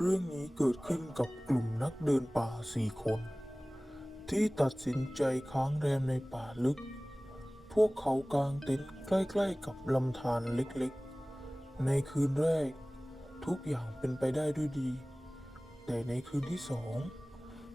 เรื่องนี้เกิดขึ้นกับกลุ่มนักเดินป่าสี่คน ที่ตัดสินใจค้างแรมในป่าลึก พวกเขากางเต็นท์ใกล้ๆกับลำธารเล็กๆ ในคืนแรก ทุกอย่างเป็นไปได้ด้วยดี แต่ในคืนที่สอง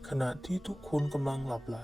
ขณะที่ทุกคนกำลังหลับไหล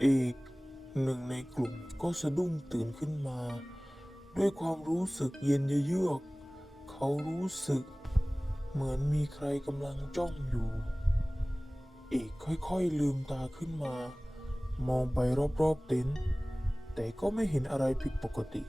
เอกหนึ่งในกลุ่มก็สะดุ้งตื่นขึ้นมา ด้วยความรู้สึกเย็นเยือก เขารู้สึก เหมือนมีใครกำลังจ้องอยู่ เอกค่อยๆลืมตาขึ้นมา มองไปรอบๆเต็นท์แต่ก็ไม่เห็นอะไรผิดปกติ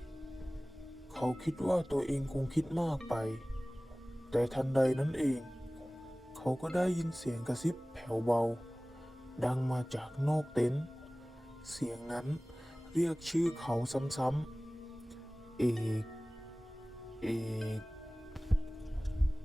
เขาคิดว่าตัวเองคงคิดมากไป แต่ทันใดนั้นเอง เขาก็ได้ยินเสียงกระซิบแผ่วเบา ดังมาจากนอกเต็นท์เสียงนั้นเรียกชื่อเขาซ้ำๆเอก เอก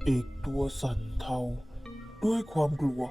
เอกตัวสั่นเทาด้วยความกลัว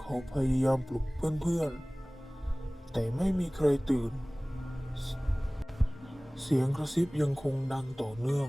เขาพยายามปลุกเพื่อนๆ แต่ไม่มีใครตื่น เสียงกระซิบยังคงดังต่อเนื่อง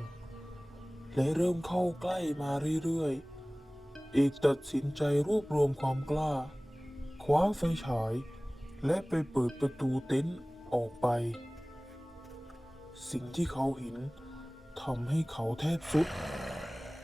และเริ่มเข้าใกล้มาเรื่อยๆ เอกตัดสินใจรวบรวมความกล้า คว้าไฟฉาย และไปเปิดประตูเต็นท์ออกไป สิ่งที่เขาเห็นทำให้เขาแทบสุด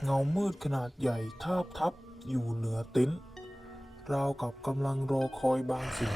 เงามืดขนาดใหญ่ทาบทับอยู่เหนือเต็นท์ราวกับกำลังรอคอยบางสิ่ง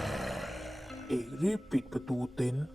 เอกรีบปิดประตูเต็นท์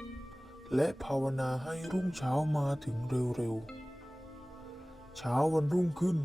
และภาวนาให้รุ่งเช้ามาถึงเร็วๆ เช้าวันรุ่งขึ้น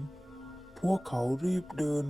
พวกเขารีบเดิน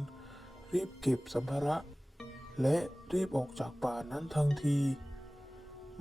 รีบเก็บสัมภาระ และรีบออกจากป่านั้นทันที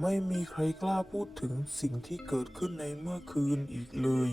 ไม่มีใครกล้าพูดถึงสิ่งที่เกิดขึ้นในเมื่อคืนอีกเลย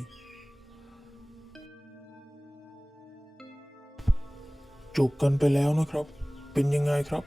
จบกันไปแล้วนะครับ เป็นยังไงครับ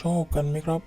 ชอบกันไหมครับ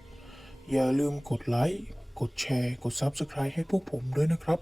อย่าลืมกดไลค์ กดแชร์ กด Subscribe ให้พวกผมด้วยนะครับ